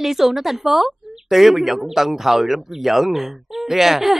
lẽ đi xuồng trong thành phố. Tía bây giờ cũng tân thời lắm cứ giỡn. Đi à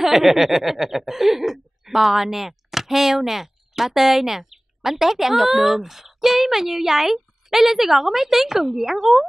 bò nè heo nè ba tê nè bánh tét đi ăn dọc đường. Chi mà nhiều vậy? Đây lên Sài Gòn có mấy tiếng cần gì ăn uống?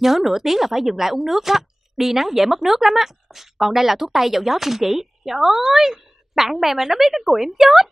Nhớ nửa tiếng là phải dừng lại uống nước đó đi nắng dễ mất nước lắm á. Còn đây là thuốc tây dầu gió kim chỉ. Trời ơi Bạn bè mà nó biết cái cùi em chết.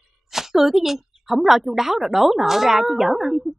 Cười cái gì? Không lo chu đáo rồi đổ nợ ra chứ giỡn hả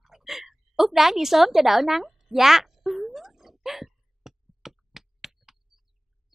út ráng đi sớm cho đỡ nắng. Dạ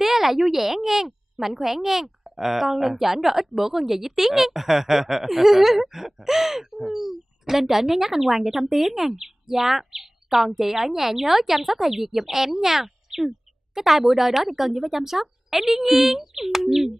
Tía là vui vẻ nghe Mạnh khỏe nghe à, Con lên trển rồi ít bữa con về với Tiến nghe lên trển nhớ nhắc anh hoàng về thăm tiếng nha Dạ. Còn chị ở nhà nhớ chăm sóc thầy Việt giùm em nha. Cái tai bụi đời đó thì cần gì phải chăm sóc. Em đi nghiêng ừ.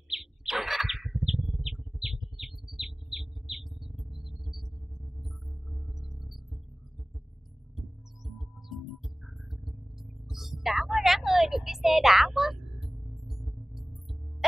Đã quá ráng ơi Được đi xe đã quá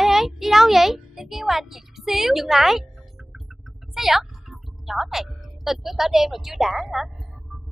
Ê ê đi đâu vậy? Đi kêu anh gì chút xíu. Dừng lại. Sao vậy? Nhỏ này Tình cứ cả đêm rồi chưa đã hả?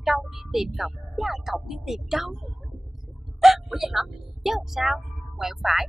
Trâu đi tìm cọc. Chứ ai cọc đi tìm trâu? Ủa vậy hả? Chứ làm sao? Quẹo phải.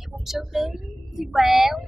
Em buông sớm đi Thì quẹo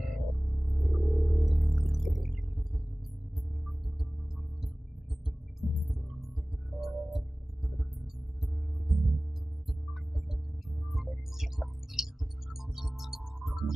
Ê,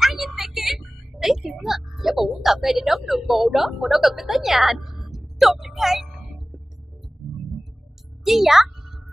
ai nhìn mày kìa? Ý chưa á Giả bộ uống cà phê để đốt đường bộ đó Mà đâu cần phải tới nhà. Anh Thôi chuyện hay Gì vậy?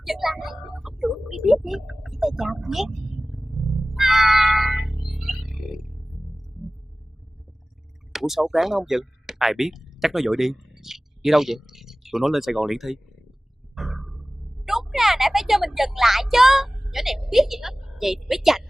Dừng lại Không được, đi tiếp đi. Chúng ta chào nhé. Ủa xấu cán không chừng? Ai biết? Chắc nó vội đi. Đi đâu vậy Tụi nó lên Sài Gòn liền thi. Đúng ra nãy phải cho mình dừng lại chứ. Nhỏ này không biết gì hết. Vậy thì mới chành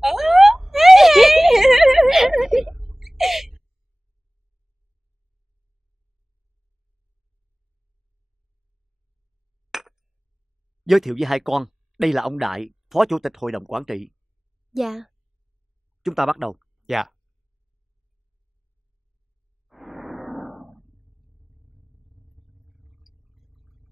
Ờ. Giới thiệu với hai con, đây là ông Đại, Phó Chủ tịch Hội đồng Quản trị. Dạ. Chúng ta bắt đầu. Dạ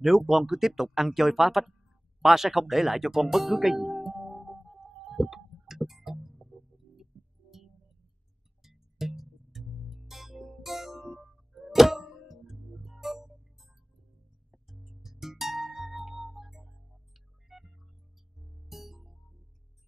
Nếu con cứ tiếp tục ăn chơi phá phách, ba sẽ không để lại cho con bất cứ cái gì.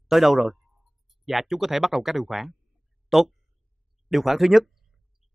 Tới đâu rồi? Dạ chú có thể bắt đầu các điều khoản Tốt. Điều khoản thứ nhất,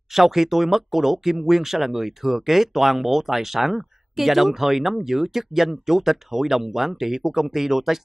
sau khi tôi mất, cô Đỗ Kim Nguyên sẽ là người thừa kế toàn bộ tài sản Kìa và chú. đồng thời nắm giữ chức danh chủ tịch hội đồng quản trị của công ty Dotex.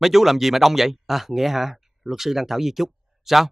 Mấy chú làm gì mà đông vậy À, nghe hả? Luật sư đang thảo di chúc. Sao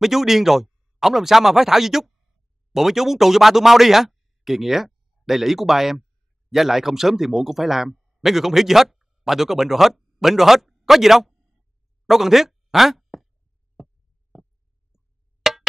Mấy chú điên rồi Ông làm sao mà phải thảo gì chút Bộ mấy chú muốn trù cho ba tôi mau đi hả Kỳ nghĩa, đây là ý của ba em. Với lại không sớm thì muộn cũng phải làm. Mấy người không hiểu gì hết Ba tôi có bệnh rồi hết Bệnh rồi hết Có gì đâu Đâu cần thiết Hả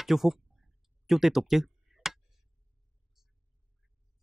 Chú Phúc, chú tiếp tục chứ.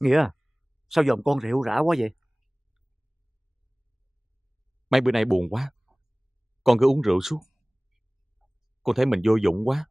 Nghĩa, sao dòm con rượu rã quá vậy? Mấy bữa nay buồn quá. Con cứ uống rượu suốt. Con thấy mình vô dụng quá.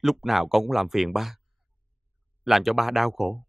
Lúc nào con cũng làm phiền ba. Làm cho ba đau khổ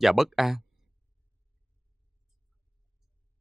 Và bất an.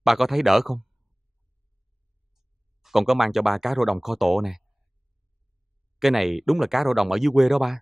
Ba có thấy đỡ không? Con có mang cho ba cá rô đồng kho tổ nè. Cái này đúng là cá rô đồng ở dưới quê đó ba.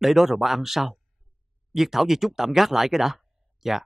Để đó rồi ba ăn sau. Việc thảo di chúc tạm gác lại cái đã. Dạ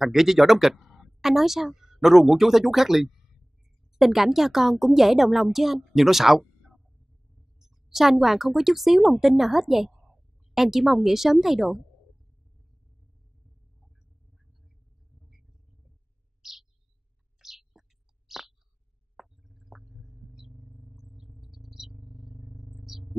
Thằng kia chỉ giỏi đóng kịch. Anh nói sao? Nó ruồng của chú thấy chú khác liền. Tình cảm cho con cũng dễ đồng lòng chứ anh. Nhưng nó xạo. Sao anh Hoàng không có chút xíu lòng tin nào hết vậy? Em chỉ mong Nghĩa sớm thay đổi.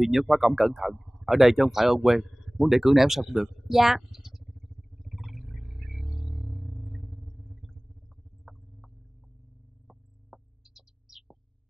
Duy nhớ khóa cổng cẩn thận. Ở đây chứ không phải ở quê. Muốn để cửa nẻo sao cũng được. Dạ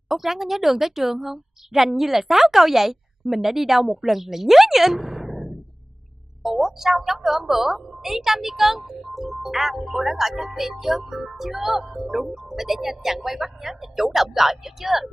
Út Rắn có nhớ đường tới trường không? Rành như là sáu câu vậy. Mình đã đi đâu một lần là nhớ như in. Ủa, sao không giống được hôm bữa? Yên tâm đi cưng. À, cô đã gọi cho anh Viện chưa? Chưa. Đúng, phải để cho anh chặn quay bắt nhớ thì chủ động gọi hiểu chưa?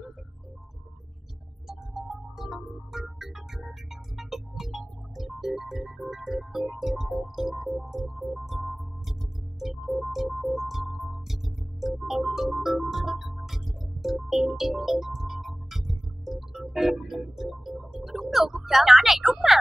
Đúng đường không vậy? Nhỏ này đúng mà.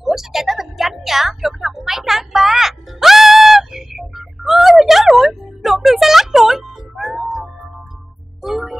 Ủa sao chạy tới bình chánh vậy? Rồi mình học mấy tháng ba. À! Ôi, à, nhớ rồi. Đường đường xe lắc rồi. Ôi.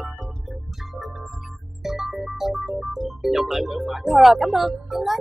Dòng lại quẹo phải. Rồi rồi, cảm ơn. Cảm ơn.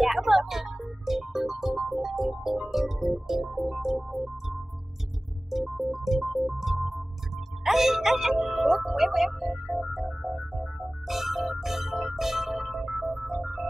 Dạ, cảm ơn ê, ủa, quẹo, quẹo.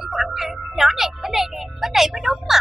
Đi thẳng nè, nhỏ này, bên này nè, bên này mới đúng mà.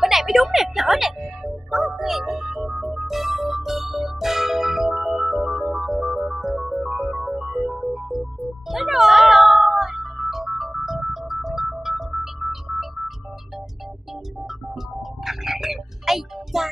Bên này mới đúng nè, nhỏ nè. Tới rồi. Ây cha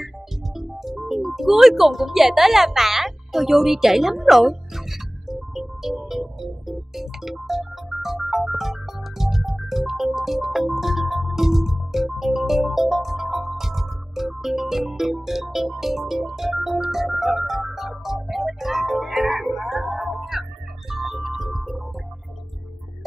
Cuối cùng cũng về tới La Mã Tôi vô đi trễ lắm rồi.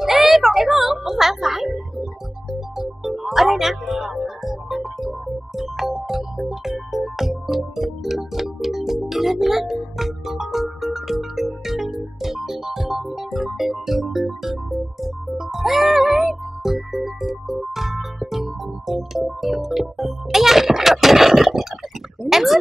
Ê, phòng này không? Không phải, không phải. Ở đây nè.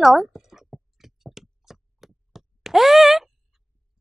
Lỗi. Ê!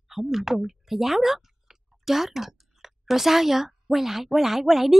Không được rồi, thầy giáo đó. Chết rồi. Rồi sao vậy? Quay lại, quay lại, quay lại đi.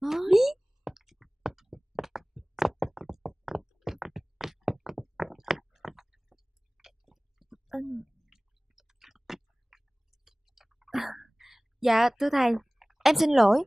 Đi. Ừ. Dạ thưa thầy. Em xin lỗi.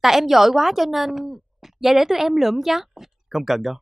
Tại em vội quá cho nên Dạ để tụi em lượm cho. Không cần đâu.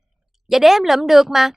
Dạ để em lượm được mà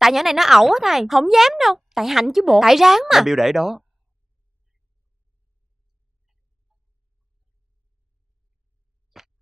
Tại nhỏ này nó ẩu á thầy Không dám đâu. Tại hạnh chứ bộ Tại ráng mà. Em biểu để đó.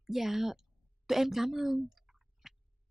Dạ Tụi em cảm ơn.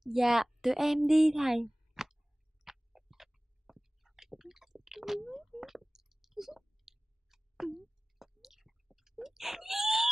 Dạ tụi em đi thầy.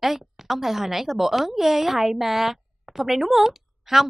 Ê, ông thầy hồi nãy coi bộ ớn ghê á. Thầy mà. Phòng này đúng không? Không.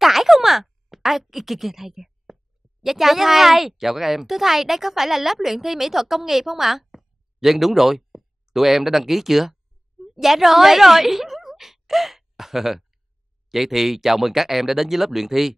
Cãi không à? À, kìa kìa, kìa thầy kìa. Dạ chào Dạ, thầy. thầy. Chào các em. Thưa thầy, đây có phải là lớp luyện thi mỹ thuật công nghiệp không ạ? Vâng đúng rồi. Tụi em đã đăng ký chưa? Dạ rồi. Dạ rồi. Vậy thì chào mừng các em đã đến với lớp luyện thi.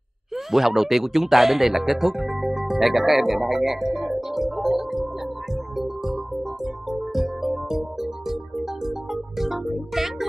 Buổi học đầu tiên của chúng ta đến đây là kết thúc. Hẹn gặp các em ngày mai nha.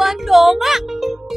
Quên đường á.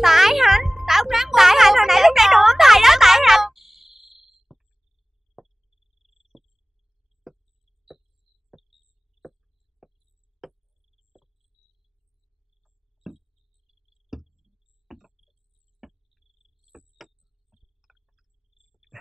Tại hạnh. Tại ông ráng Tại hạnh hồi nãy lúc nãy đùa ông thầy đó. Tại hạnh.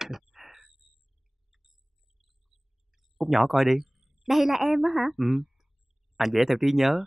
Út nhỏ coi đi. Đây là em á hả? Ừ. Anh vẽ theo trí nhớ,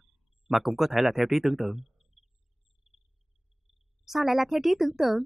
mà cũng có thể là theo trí tưởng tượng. Sao lại là theo trí tưởng tượng?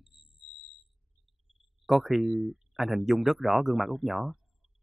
Có khi anh hình dung rất rõ gương mặt út nhỏ,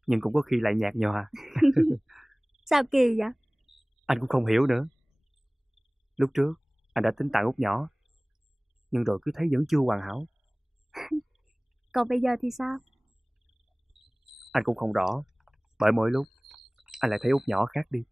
nhưng cũng có khi lại nhạt nhòa. Sao kỳ vậy? Anh cũng không hiểu nữa. Lúc trước, anh đã tính tặng út nhỏ, nhưng rồi cứ thấy vẫn chưa hoàn hảo. Còn bây giờ thì sao? Anh cũng không rõ, bởi mỗi lúc anh lại thấy út nhỏ khác đi.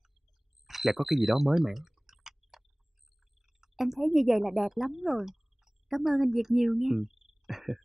Và có cái gì đó mới mẻ. Em thấy như vậy là đẹp lắm rồi. Cảm ơn anh Việt nhiều nghe. Ừ.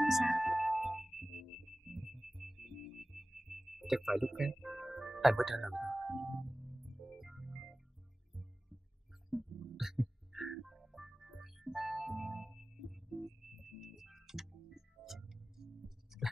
không sao? Chắc phải lúc khác. Anh mới trả lời?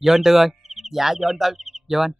Vô anh Tư ơi. Dạ vô anh Tư. Vô anh.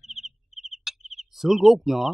Sướng của út nhỏ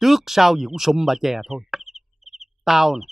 Trước sau gì cũng sụm bà chè thôi. Tao nè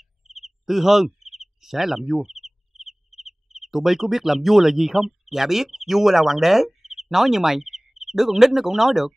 Tư Hơn sẽ làm vua. Tụi bay có biết làm vua là gì không? Dạ biết Vua là hoàng đế. Nói như mày Đứa con nít nó cũng nói được.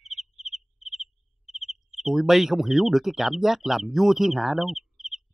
Tụi bay không hiểu được cái cảm giác làm vua thiên hạ đâu.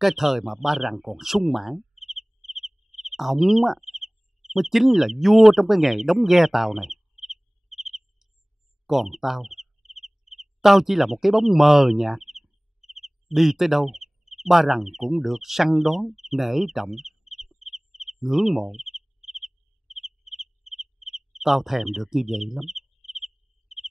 Cái thời mà ba rằng còn sung mãn Ổng á Mới chính là vua trong cái nghề đóng ghe tàu này. Còn tao Tao chỉ là một cái bóng mờ nhạt. Đi tới đâu Ba rằng cũng được săn đón, Nể trọng. Ngưỡng mộ. Tao thèm được như vậy lắm.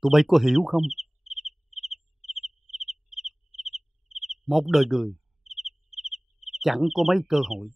Tụi bay có hiểu không? Một đời người Chẳng có mấy cơ hội.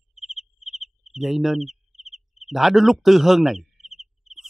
Vậy nên, Đã đến lúc tư hơn này,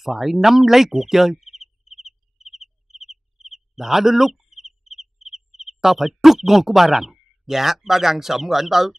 Phải nắm lấy cuộc chơi. Đã đến lúc, tao phải trút ngôi của ba rằng dạ ba rằng sụm rồi anh tư.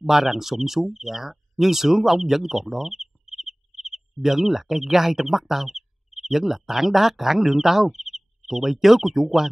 Ba rằng sụm xuống. Dạ. Nhưng xưởng của ông vẫn còn đó. Vẫn là cái gai trong mắt tao. Vẫn là tảng đá cản đường tao. Tụi bay chớ của chủ quan.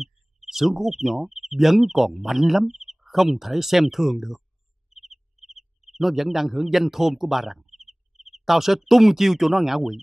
Xưởng của út nhỏ vẫn còn mạnh lắm. Không thể xem thường được. Nó vẫn đang hưởng danh thôn của ba rằng tao sẽ tung chiêu cho nó ngã quỵ.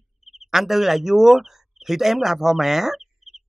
Anh tư là vua thì tụi em là phò mã.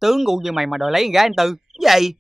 Tướng ngu như mày mà đòi lấy con gái anh Tư. Gì?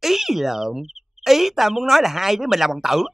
Ý lợn Ý tao muốn nói là hai đứa mình là bằng tử.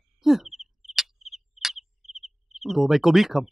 Tụi bay có biết không?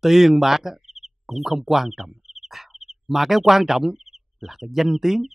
Tiền bạc cũng không quan trọng. Mà cái quan trọng là cái danh tiếng.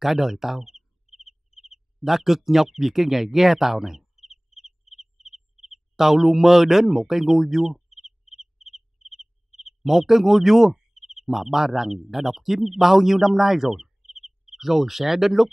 Cả đời tao Đã cực nhọc vì cái nghề ghe tàu này. Tao luôn mơ đến một cái ngôi vua. Một cái ngôi vua mà ba rằng đã độc chiếm bao nhiêu năm nay rồi. Rồi sẽ đến lúc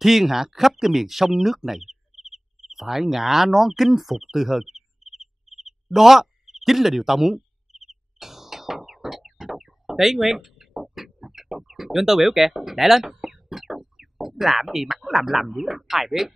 thiên hạ khắp cái miền sông nước này phải ngã nón kính phục tư hơn. Đó chính là điều tao muốn. Tí Nguyên Doanh Tư biểu kìa, để lên Làm gì mắt làm lầm dữ Ai biết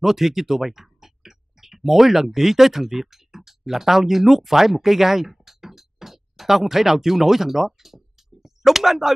Nói thiệt với tụi bay Mỗi lần nghĩ tới thằng Việt Là tao như nuốt phải một cây gai. Tao không thể nào chịu nổi thằng đó. Đúng đó anh Tư.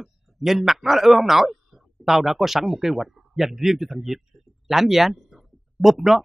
Nhìn mặt nó là ưa không nổi. Tao đã có sẵn một kế hoạch dành riêng cho thằng Việt Làm gì anh? Bụp nó.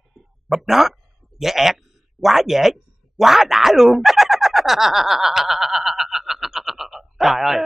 Bụp nó. Dễ ẹt. Quá dễ. Quá đã luôn. Trời ơi.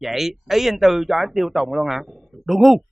Vậy ý anh Tư cho anh tiêu tùng luôn hả? Đồ ngu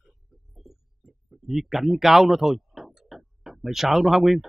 Chỉ cảnh cáo nó thôi. Mày sợ nó hả Nguyên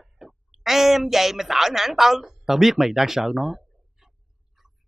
Em vậy mà sợ hả anh Tư Tao biết mày đang sợ nó.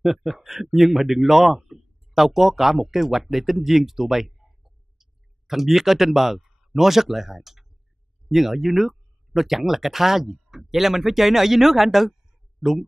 Nhưng mà đừng lo. Tao có cả một kế hoạch để tính riêng cho tụi bay. Thằng Việt ở trên bờ Nó rất lợi hại. Nhưng ở dưới nước Nó chẳng là cái tha gì. Vậy là mình phải chơi nó ở dưới nước hả anh Tư? Đúng.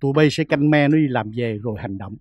Tụi bay sẽ canh me nó đi làm về rồi hành động.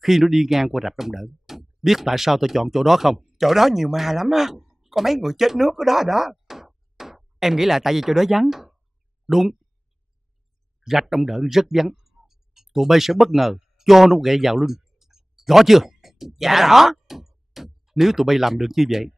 Khi nó đi ngang qua rạch đông đỡ. Biết tại sao tao chọn chỗ đó không? Chỗ đó nhiều ma lắm á. Có mấy người chết nước ở đó đó Em nghĩ là tại vì chỗ đó vắng. Đúng. Rạch đông đỡ rất vắng. Tụi bay sẽ bất ngờ Cho nó gậy vào lưng. Rõ chưa? Dạ rõ. Nếu tụi bay làm được như vậy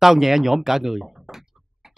Tao nhẹ nhõm cả người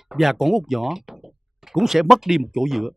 Và con út nhỏ Cũng sẽ mất đi một chỗ dựa.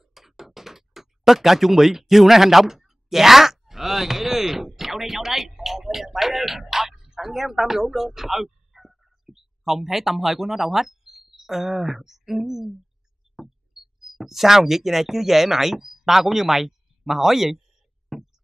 Tất cả chuẩn bị Chiều nay hành động. Dạ. Ơi nghỉ đi. Nhậu đi nhậu đi Bảy đi. Nghe em tâm rủ luôn Ừ. Không thấy tâm hơi của nó đâu hết à, ừ. Sao việc gì này? Chưa về mày. Tao cũng như mày Mà hỏi gì?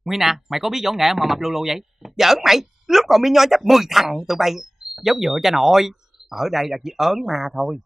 Nguyên à mày có biết võ nghệ mà mập lù lù vậy? Giỡn mày. Lúc còn mi nho chắc 10 thằng tụi bay. Giống dựa cha nội. Ở đây là chỉ ớn ma thôi.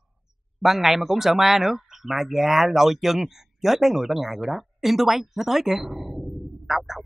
Ban ngày mà cũng sợ ma nữa. Mà già lồi chân. Chết mấy người ban ngày rồi đó. Im tụi bay nó tới kìa. Đâu đâu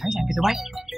sẵn sàng cho tụi bay.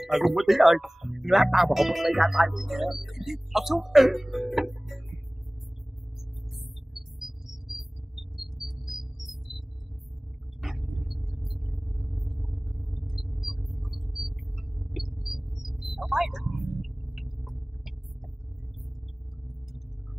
Ờ cùng với tí ơi lát tao mà không lấy ra tay mình nữa. Ập xuống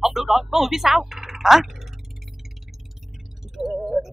không được rồi có người phía sau hả?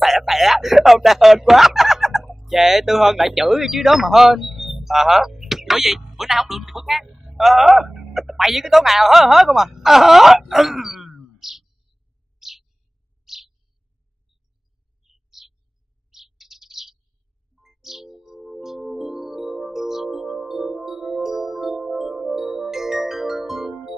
Tẻ tẻ ông đã hên quá. Vậy tư hơn lại chửi chứ đó mà hên. À hả? Chửi gì? Bữa nay không được thì bữa khác. À mày với cái tối nào hớ hớ không à? À hả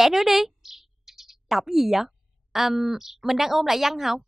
Sao nữa đi? Đọc gì vậy? À, mình đang ôn lại văn học.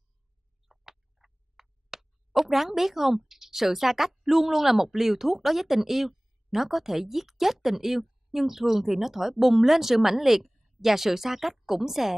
Út ráng biết không, sự xa cách luôn luôn là một liều thuốc đối với tình yêu. Nó có thể giết chết tình yêu, nhưng thường thì nó thổi bùng lên sự mãnh liệt và sự xa cách cũng sẽ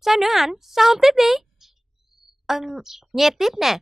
Sao nữa Hạnh? Sao không tiếp đi? À, nghe tiếp nè.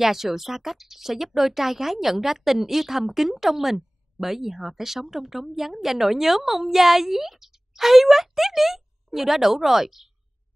Và sự xa cách sẽ giúp đôi trai gái nhận ra tình yêu thầm kín trong mình. Bởi vì họ phải sống trong trống vắng và nỗi nhớ mong da diết. Hay quá, tiếp đi. Như đó đủ rồi.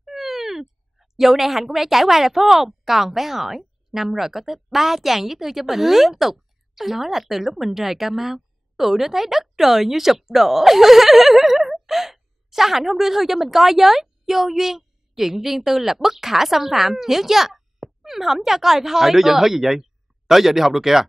Hmm. Vụ này Hạnh cũng đã trải qua rồi phải không? Còn phải hỏi. Năm rồi có tới ba chàng viết thư cho mình liên tục. Nói là từ lúc mình rời Cà Mau, tụi nó thấy đất trời như sụp đổ. Sao Hạnh không đưa thư cho mình coi với? Vô duyên. Chuyện riêng tư là bất khả xâm phạm, hiểu chưa? Không cho coi thôi. Hai đứa giận hết gì vậy? Tới giờ đi học được kìa.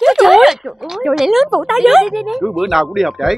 Trời, trời ơi, trời lại lớn phụ đi, đi. Cứ bữa nào cũng đi học vậy.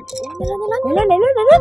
Nhanh lên, nhanh lên, nhanh lên.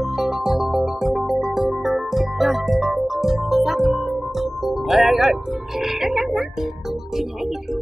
Rồi. Sắp. ê ê ê rắn, rắn. Đi nhảy kìa.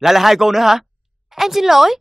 Lại là hai cô nữa hả Em xin lỗi.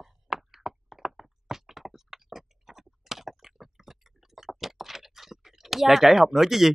Dạ, lại trễ học nữa chứ gì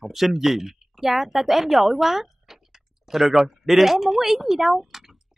học sinh gì dạ, tại tụi em dội quá. thôi được rồi đi đi Tụi em không có ý gì đâu.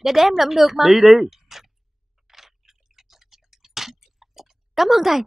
Dạ để em lượm được mà. đi đi Cảm ơn thầy.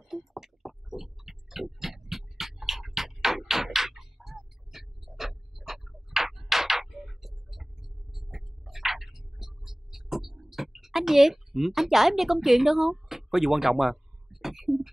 Anh Diệp, Ừ? anh chở em đi công chuyện được không? Có gì quan trọng à?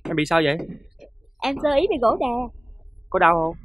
Em bị sao vậy? Em sơ ý bị gỗ đè, Có đau không?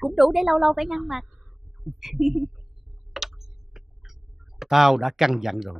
cũng đủ để lâu lâu phải ngăn mặt. Tao đã căn dặn rồi.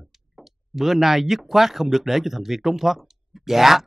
Bữa nay dứt khoát không được để cho thằng Việt trốn thoát. dạ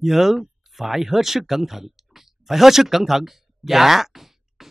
Nhớ phải hết sức cẩn thận. Phải hết sức cẩn thận. dạ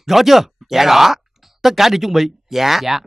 Rõ chưa? dạ rõ Tất cả đều chuẩn bị. dạ Dạ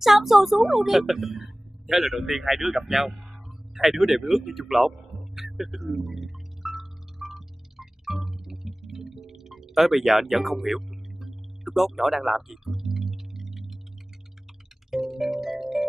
Sao không xô xuống luôn đi? Thế là đầu tiên hai đứa gặp nhau. Hai đứa đều ướt như chung lột Tới bây giờ anh vẫn không hiểu. Lúc đó nhỏ đang làm gì?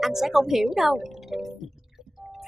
Anh sẽ không hiểu đâu.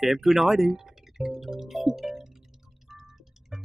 Thì em cứ nói đi.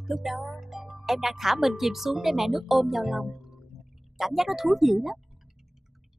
Lúc đó em đang thả mình chìm xuống để mẹ nước ôm vào lòng. Cảm giác nó thú vị lắm.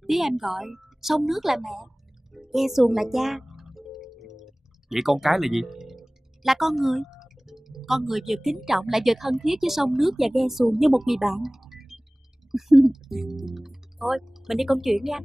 Tiếng em gọi, sông nước là mẹ, ghe xuồng là cha, Vậy con cái là gì? là con người. Con người vừa kính trọng lại vừa thân thiết với sông nước và ghe xuồng như một người bạn. Thôi, mình đi công chuyện đi anh.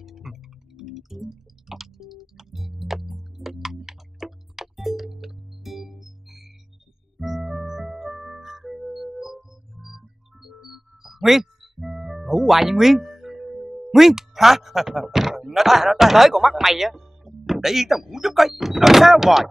Nguyên. Ngủ hoài vậy Nguyên? Nguyên. Hả? Nó tới nó tới. Tới còn mắt mày á. Để yên tao ngủ chút coi. Nói sao hoài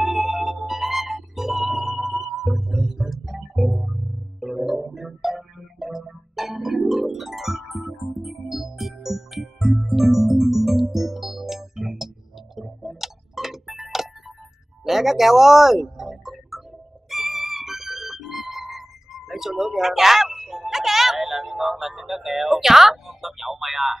à.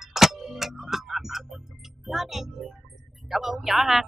Đó nè. Cảm ơn nhỏ ha.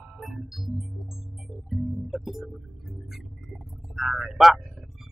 ba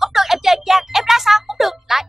Không được em chơi trang, em ra sao? Không được. Lại.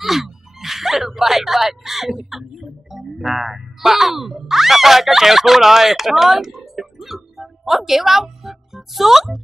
quay quay. hai ba cá kèo thua rồi Thôi. Không chịu đâu. Xuống.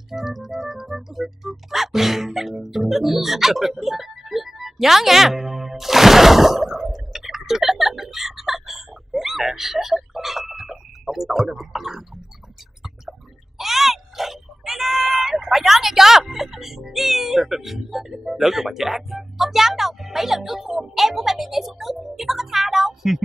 Nhớ nha. Không có tội đâu. Bà nhớ nghe chưa? lớn rồi mà chơi ác. Không dám đâu. Mấy lần trước thua, em cũng phải bị nhảy xuống nước. Chứ nó có tha đâu.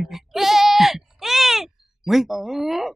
Nguyên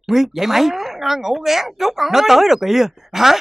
Nguyên dậy mày. Ngủ ngán chút rồi. Nó tới rồi kìa. Hả?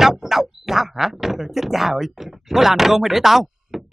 Đâu đâu làm hả? Chết cha rồi. Có làm được không hay để tao?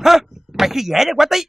Hả? Mày khi dễ đấy quá tí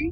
Nếu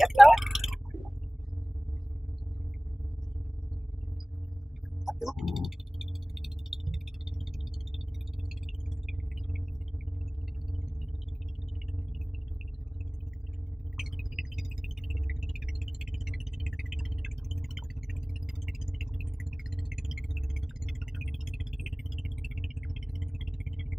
mà nó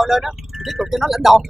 hồi lên á. Tiếp tục cho nó lãnh đòn.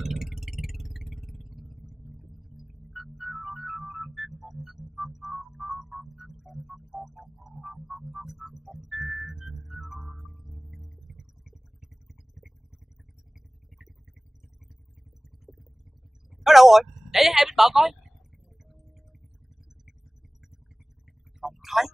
Nó đâu rồi? Để hai bên bờ coi. Không thấy.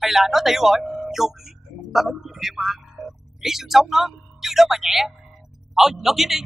Hay là nó tiêu rồi? Vô lý Ta đánh kìa mà kỹ xương sống nó, Chứ đâu mà nhẹ. Thôi nó kiếm đi.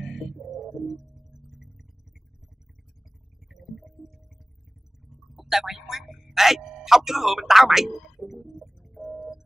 Cũng tại mày Nguyên ê, không cho nó hừa mình tao mày.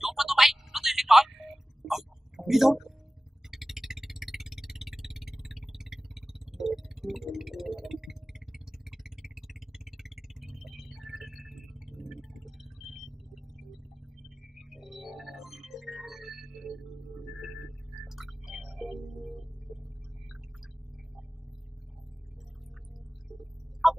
Trốn nó tụi bay, Nó tiêu thiệt rồi đi thôi.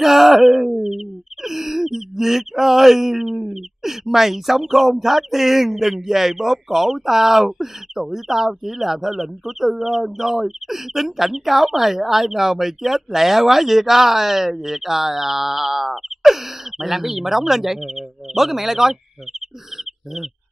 Việt ơi! Việt ơi! Mày sống khôn thác thiên Đừng về bóp cổ tao. Tụi tao chỉ làm theo lệnh của Tư ơn thôi. Tính cảnh cáo mày Ai ngờ mày chết lẹ quá Việt ơi! Việt ơi à! Mày làm cái gì mà đóng lên vậy? Bớ cái miệng lại coi.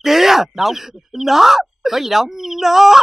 Kìa! Đâu? Nó Có gì đâu. Nó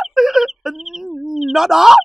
Nó đó.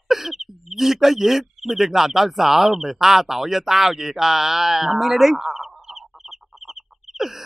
Việt ơi Việt Mày đừng làm tao sợ. Mày tha tội cho tao Việt à. Nằm miệng lại đi.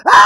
À,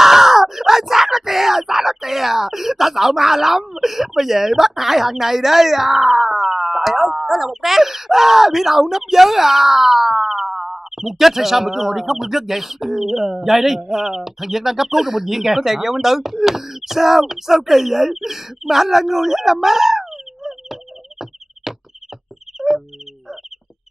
à, sát nó kìa sát nó kìa. Tao sợ ma lắm. Bây về bắt hại thằng này đấy à. Trời ơi, đó là một đám. à, bị đầu nấp dưới à Muốn chết hay sao mà cứ ngồi đi khóc rưng rức vậy? Về đi, thằng Việt đang cấp cứu trong bệnh viện kìa. Có thiệt vậy anh Tư. Sao? Sao kỳ vậy? Mà anh là người hay là má?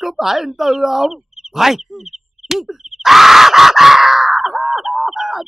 Có phải anh tư không? Phải.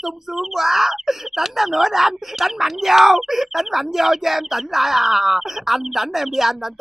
Sung sướng quá. Đánh em nữa đi anh. Đánh mạnh vô. Đánh mạnh vô cho em tỉnh lại à. Anh đánh em đi anh anh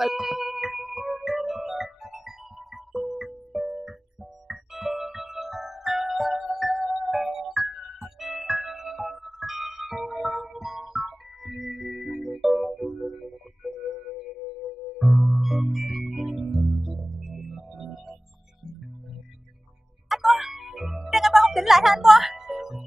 tỉnh lại hả anh Boa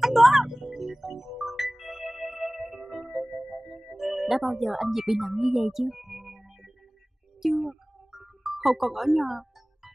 Anh Boa Đã bao giờ anh Diệp bị nặng như vậy chưa? Chưa. Hồi còn ở nhà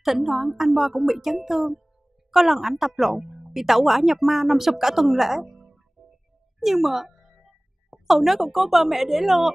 Thỉnh thoảng anh Boa cũng bị chấn thương. Có lần ảnh tập lộn Bị tẩu hỏa nhập ma nằm sụp cả tuần lễ. Nhưng mà Hầu nó còn có ba mẹ để lo.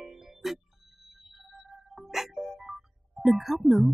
Đừng khóc nữa.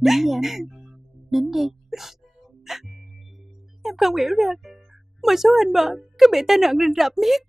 Nín đi anh Nín đi. Em không hiểu ra Một số anh bà cứ bị tai nạn rình rập miết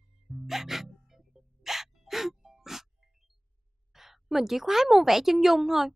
Mình chỉ khoái môn vẽ chân dung thôi.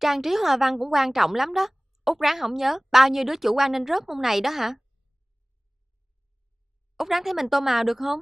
Trang trí hoa văn cũng quan trọng lắm đó. Út ráng không nhớ, bao nhiêu đứa chủ quan nên rớt môn này đó hả? Út ráng thấy mình tô màu được không?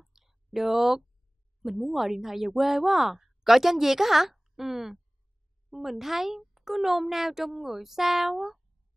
Được. Mình muốn gọi điện thoại về quê quá à. Gọi cho anh Việt á hả? Ừ. Mình thấy cứ nôn nao trong người sao á.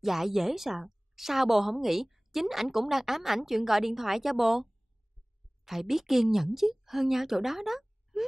Dạ dễ sợ. Sao bồ không nghĩ chính ảnh cũng đang ám ảnh chuyện gọi điện thoại cho bồ. Phải biết kiên nhẫn chứ, hơn nhau chỗ đó đó.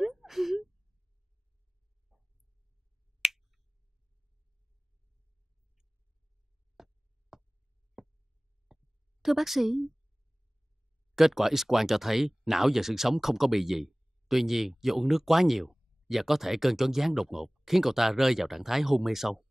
Thưa bác sĩ Kết quả X-quang cho thấy não và xương sống không có bị gì. Tuy nhiên, do uống nước quá nhiều và có thể cơn choáng váng đột ngột khiến cậu ta rơi vào trạng thái hôn mê sâu.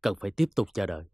Cần phải tiếp tục chờ đợi.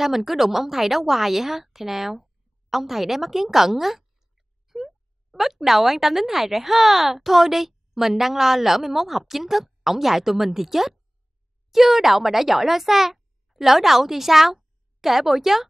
Sao mình cứ đụng ông thầy đó hoài vậy ha? Thế nào? Ông thầy đeo mắt kiến cận á. Bắt đầu quan tâm đến thầy rồi ha. Thôi đi, mình đang lo lỡ mai mốt học chính thức, ổng dạy tụi mình thì chết. Chưa đậu mà đã giỏi lo xa. Lỡ đậu thì sao? Kệ bồ chứ.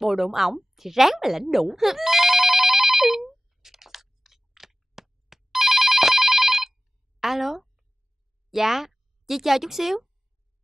Bồ đụng ổng thì ráng mà lãnh đủ. Alo. Dạ, chị chờ chút xíu.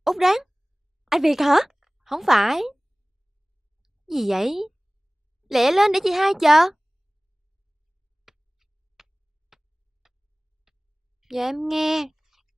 Út ráng. Anh Việt hả? Không phải. Gì vậy? Lẹ lên để chị hai chờ. Dạ em nghe.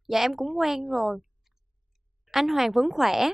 Dạ em cũng quen rồi. Anh Hoàng vẫn khỏe.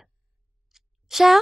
Sao?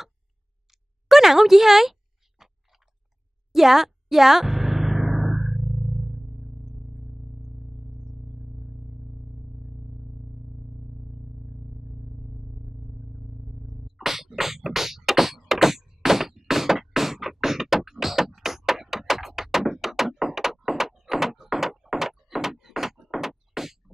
Có nặng không chị hai? Dạ, dạ.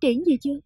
Triển gì chưa?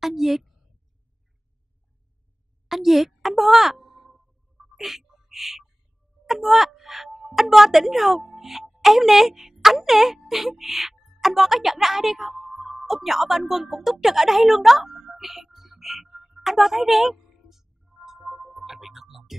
Anh Việt. Anh Việt Anh Boa Anh Boa Anh Boa tỉnh rồi. Em nè Anh nè. Anh Boa có nhận ra ai đây không? Út nhỏ và anh Quân cũng túc trực ở đây luôn đó. Anh Boa thấy đen Anh bị ngất lâu chưa?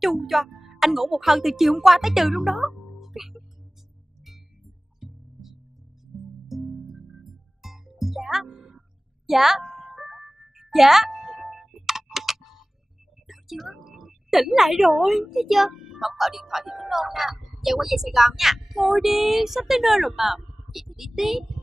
Chu cho anh ngủ một hơi từ chiều hôm qua tới trừ luôn đó. Dạ. Dạ. Dạ. Được chưa? Tỉnh lại rồi, Thấy chưa? Không, gọi điện thoại thì cứ luôn nha. Chạy qua về Sài Gòn nha. Thôi đi, Sắp tới nơi rồi mà. Vậy thì đi tiếp.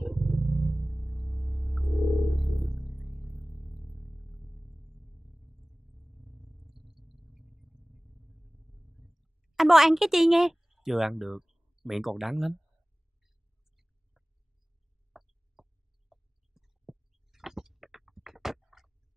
Anh bo ăn cái chi nghe Chưa ăn được, miệng còn đắng lắm.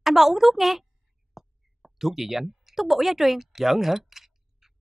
Anh bo uống thuốc nghe Thuốc gì vậy anh? Thuốc bổ gia truyền Giỡn hả?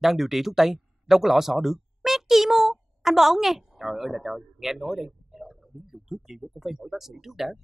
Đang điều trị thuốc Tây, đâu có lọ sọ được. Mét chi mua Anh bo uống nghe Trời ơi là trời, nghe anh nói đây. Muốn dùng thuốc gì cũng phải hỏi bác sĩ trước đã.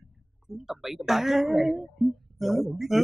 Uống tầm bậy tầm bạ thuốc này.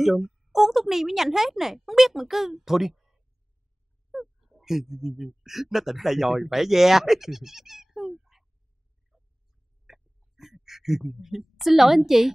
Trơn. Uống thuốc này mới nhanh hết nè Không biết mà cứ Thôi đi, Nó tỉnh lại rồi, khỏe ve. Xin lỗi anh chị.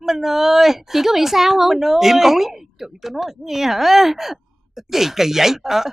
Mình ơi. Chị có bị sao không? Mình ơi. Im con. Trời tôi nói nghe hả? Gì kỳ vậy? Ờ,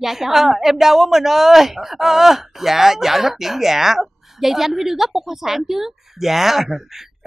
Dạ chào à, anh. Em đau quá mình ơi. À, dạ, dạ hấp chuyển dạ. Vậy thì anh phải đưa gấp một khoa sản chứ. Dạ.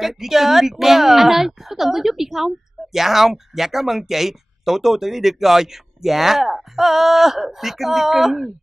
Chết Nè cưng. anh ơi Có cần tôi giúp gì không? Dạ không, dạ cảm ơn chị. Tụi tôi tự đi được rồi. Dạ, à, đi cưng đi cưng.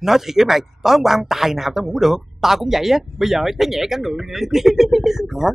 Nói thiệt với mày, tối hôm qua ông tài nào tao ngủ được. Tao cũng vậy á Bây giờ thấy nhẹ cả người nè Hả?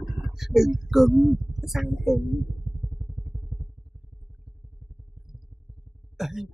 Cưng, sao cưng?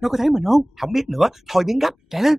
Nó có thấy mình không Không biết nữa, thôi biến gấp, chạy lên.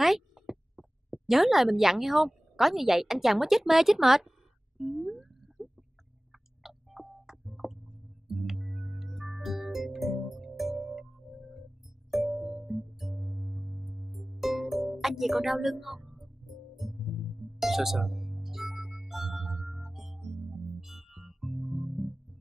Ấy, nhớ lời mình dặn nghe không? Có như vậy anh chàng mới chết mê chết mệt. Anh gì còn đau lưng không? Sơ sơ.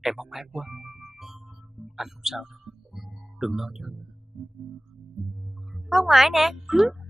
Em hốc hác quá. Anh không sao đâu. Đừng lo cho anh. Bà ngoại nè.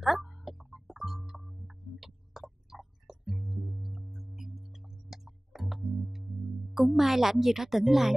Hả? Cũng may là anh Diệp đã tỉnh lại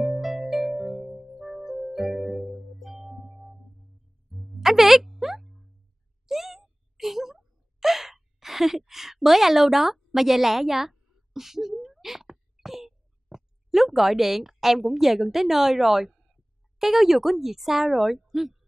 Anh Việt! Mới alo đó Mà về lẹ vậy Lúc gọi điện, em cũng về gần tới nơi rồi. Cái gói dừa của anh Việt sao rồi?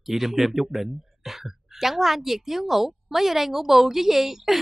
Chị đêm đêm chút đỉnh. Chẳng qua anh Việt thiếu ngủ, mới vô đây ngủ bù chứ gì.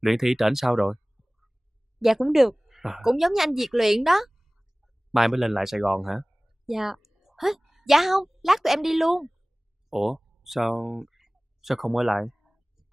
Luyện thi trển sao rồi? dạ cũng được, À, cũng giống như anh Việt luyện đó. mai mới lên lại Sài Gòn hả? Dạ. Hả? Dạ không, lát tụi em đi luôn. Ủa, sao sao không ở lại?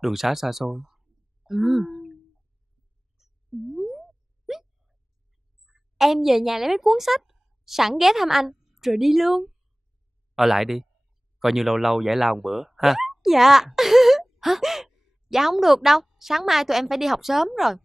Đường xá xa xôi. Ừ. Em về nhà lấy mấy cuốn sách, sẵn ghé thăm anh, rồi đi luôn. Ở lại đi. Coi như lâu lâu giải lao một bữa ha. Dạ. Dạ không được đâu, sáng mai tụi em phải đi học sớm rồi.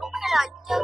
Đúng cái chứ.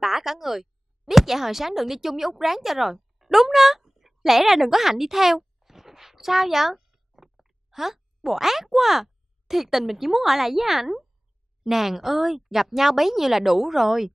Bã bả cả người. Biết vậy hồi sáng đừng đi chung với Út Ráng cho rồi. Đúng đó. Lẽ ra đừng có hành đi theo. Sao vậy? Hả? Bộ ác quá à. Thiệt tình mình chỉ muốn ở lại với ảnh. Nàng ơi, gặp nhau bấy nhiêu là đủ rồi.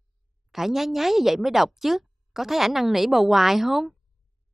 Phải nhái nhái như vậy mới độc chứ. Có thấy ảnh năn nỉ bầu hoài không?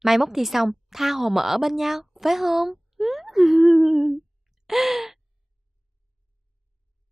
Mai mốt thi xong, tha hồ mà ở bên nhau, phải không?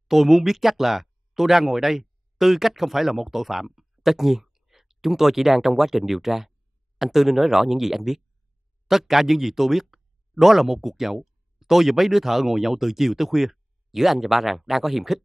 Tôi muốn biết chắc là tôi đang ngồi đây, tư cách không phải là một tội phạm. Tất nhiên, chúng tôi chỉ đang trong quá trình điều tra. Anh Tư nên nói rõ những gì anh biết. Tất cả những gì tôi biết, đó là một cuộc nhậu. Tôi và mấy đứa thợ ngồi nhậu từ chiều tới khuya. Giữa anh và ba rằng đang có hiềm khích.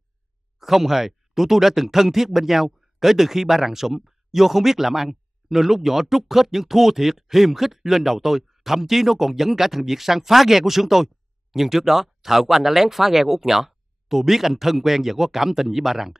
Không hề, tụi tôi đã từng thân thiết bên nhau kể từ khi ba rằng sụm, do không biết làm ăn. Nên lúc nhỏ trút hết những thua thiệt, hiềm khích lên đầu tôi. Thậm chí nó còn dẫn cả thằng Việt sang phá ghe của xưởng tôi. Nhưng trước đó, thợ của anh đã lén phá ghe của Út nhỏ. Tôi biết anh thân quen và có cảm tình với ba rằng.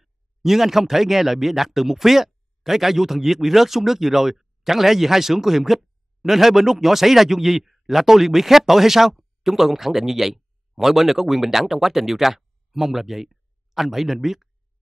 Nhưng anh không thể nghe lời bịa đặt từ một phía. Kể cả vụ thằng Việt bị rớt xuống nước vừa rồi. Chẳng lẽ vì hai xưởng có hiềm khích nên hai bên út nhỏ xảy ra chuyện gì là tôi liền bị khép tội hay sao? Chúng tôi cũng khẳng định như vậy. Mỗi bên đều có quyền bình đẳng trong quá trình điều tra. Mong là vậy. Anh Bảy nên biết,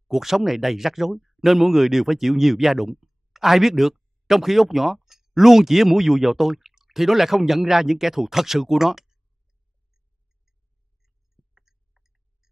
cuộc sống này đầy rắc rối nên mỗi người đều phải chịu nhiều gia đụng. Ai biết được, trong khi út nhỏ luôn chỉ mũi dùi vào tôi thì nó lại không nhận ra những kẻ thù thật sự của nó.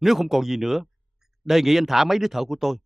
Nếu không còn gì nữa, đề nghị anh thả mấy đứa thợ của tôi.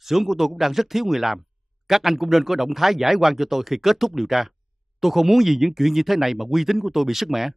Xưởng của tôi cũng đang rất thiếu người làm. Các anh cũng nên có động thái giải quan cho tôi khi kết thúc điều tra. Tôi không muốn gì những chuyện như thế này mà uy tín của tôi bị sức mẻ.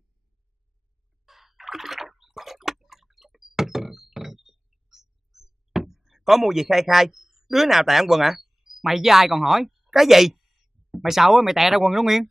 Có mua gì khai khai? Đứa nào tè ăn quần hả Mày với ai còn hỏi? Cái gì? Mày sợ á, mày tè ra quần đó Nguyên.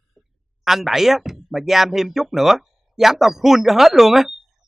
Anh Bảy á Mà giam thêm chút nữa Dám tao full ra hết luôn á.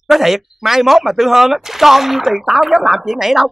Nói thiệt Mai mốt mà tư hơn á Cho nhiêu tiền tao không dám làm chuyện này đâu.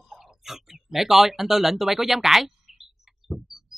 Để coi anh tư lệnh tụi bay có dám cãi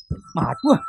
Mệt quá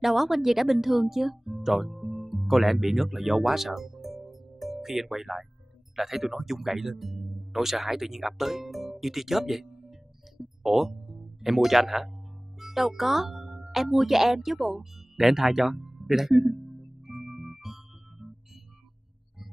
Đầu óc anh Việt đã bình thường chưa? Rồi, có lẽ anh bị ngất là do quá sợ. Khi anh quay lại, là thấy tụi nó dung gậy lên. Nỗi sợ hãi tự nhiên ập tới, như tia chớp vậy. Ủa, em mua cho anh hả? Đâu có, em mua cho em chứ bộ. Để anh thay cho. Đi đây.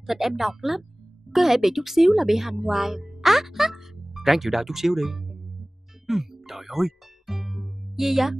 Thịt em độc lắm, có thể bị chút xíu là bị hành hoài. Á, á, Ráng chịu đau chút xíu đi. Trời ơi, gì vậy?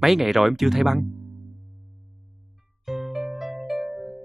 mấy ngày rồi em chưa thay băng.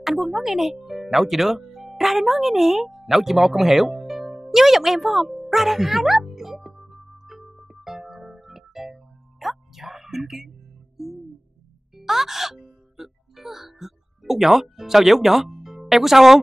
Anh Quân nói nghe nè Nấu chị đứa Ra đây nói nghe nè Nấu chị một không hiểu Nhớ giọng em phải không Ra đây hay lắm Đó Bên kia À. Út nhỏ, sao vậy Út nhỏ? Em có sao không?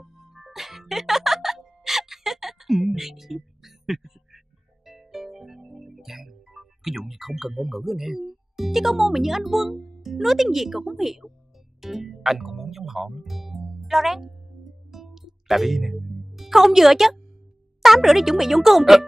Cái vụ này không cần ngôn ngữ nghe. Chứ có môn mà như anh Quân Nói tiếng Việt cậu không hiểu Anh cũng muốn giống họ. Lauren Là đi nè. Không vừa chứ Tám rưỡi đi chuẩn bị vô cơm kìa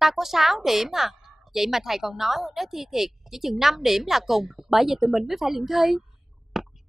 Ta có 6 điểm à. Vậy mà thầy còn nói nếu thi thiệt chỉ chừng 5 điểm là cùng. Bởi vì tụi mình mới phải luyện thi.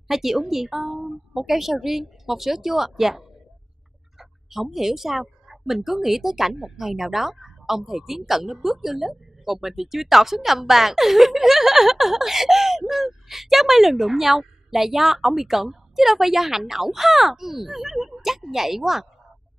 Hai chị uống gì? Ờ, một cây sầu riêng, một sữa chua. Dạ. Không hiểu sao, mình cứ nghĩ tới cảnh một ngày nào đó, ông thầy kiến cận nó bước vô lớp, còn mình thì chui tọt xuống ngầm bàn. Chắc mấy lần đụng nhau là do ông bị cận, chứ đâu phải do hạnh ẩu ha. Ừ, chắc vậy quá. à.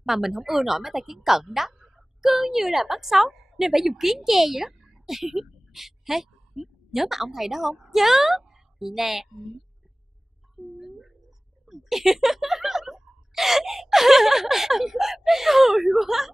Mà mình không ưa nổi mấy tay kiến cận đó. Cứ như là bắt sót nên phải dùng kiến che vậy đó. Thế, nhớ mà ông thầy đó không? Nhớ. Vậy nè. Cười quá.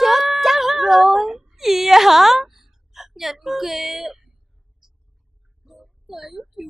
Chết chắc rồi. Gì vậy hả? Nhìn kìa. Thấy chưa?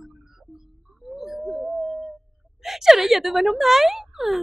Sao nãy giờ tụi mình không thấy?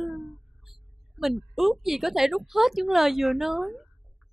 Mình ước gì có thể rút hết những lời vừa nói.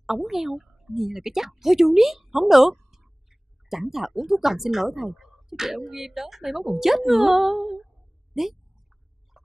Ổng nghe không? Nghe là cái chắc. Thôi chuồng đi. Không được. Chẳng thà uống thuốc cầm xin lỗi thầy. Chứ để ông Nghiêm đó, mai mốt còn chết nữa. Đi.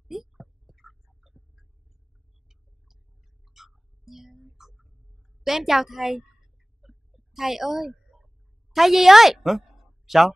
Đi. Tụi em chào thầy. Thầy ơi. Thầy gì ơi? Hả? Sao?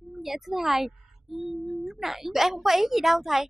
Dạ thưa thầy. Lúc nãy tụi em không có ý gì đâu thầy.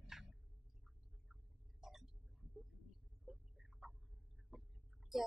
Cho,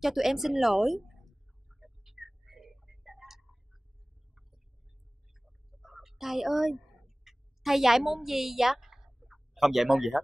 cho tụi em xin lỗi. Thầy ơi, thầy dạy môn gì vậy? Không dạy môn gì hết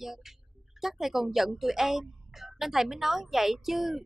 Dạ, chắc thầy còn giận tụi em, nên thầy mới nói vậy chứ.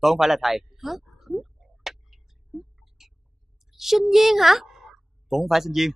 Tôi không phải là thầy Hả? Sinh viên hả? Tôi không phải sinh viên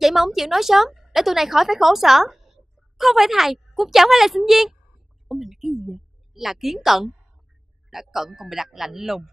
Vậy mà ông chịu nói sớm, để tụi này khỏi phải khổ sở. Không phải thầy, cũng chẳng phải là sinh viên. Ông mình là cái gì vậy? Là kiến cận. Đã cận còn bị đặt lạnh lùng.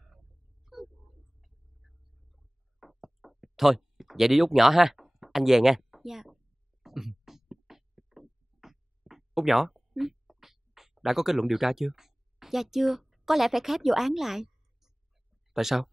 Thôi, vậy đi Út nhỏ ha. Anh về nha. Dạ. Út nhỏ, Ừ. đã có kết luận điều tra chưa? Dạ chưa, có lẽ phải khép vụ án lại. Tại sao?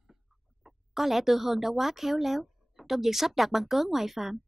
Có lẽ Tư Hơn đã quá khéo léo trong việc sắp đặt bằng cớ ngoại phạm.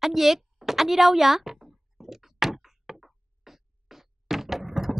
Anh Việt, anh đi đâu vậy?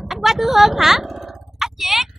Anh qua Tư Hơn hả? Anh Việt!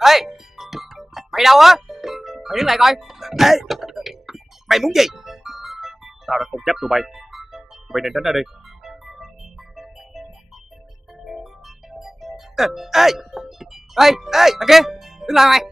Ê! Mày đâu á? Mày đứng lại coi. Ê! Mày muốn gì? Tao đã không chấp tụi bay. Bay nên tránh ra đi. Ê! Ê! Ê! Ê! Thằng kia! Đứng lại mày.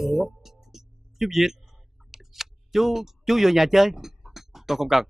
Ủa? Chú Việt. Chú Chú vô nhà chơi. Tôi không cần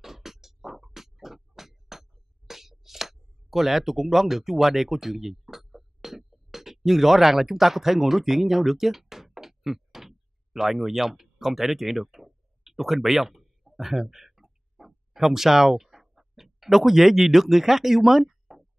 Có lẽ tôi cũng đoán được chú qua đây có chuyện gì. Nhưng rõ ràng là chúng ta có thể ngồi nói chuyện với nhau được chứ. Loại người như ông Không thể nói chuyện được. Tôi khinh bỉ ông. Không sao. Đâu có dễ gì được người khác yêu mến.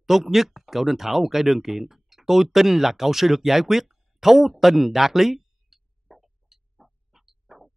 Tốt nhất cậu nên thảo một cái đơn kiện. Tôi tin là cậu sẽ được giải quyết. Thấu tình đạt lý.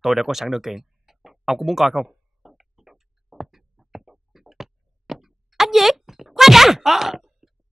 Tôi đã có sẵn đơn kiện. Ông có muốn coi không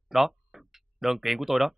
Đó Đơn kiện của tôi đó.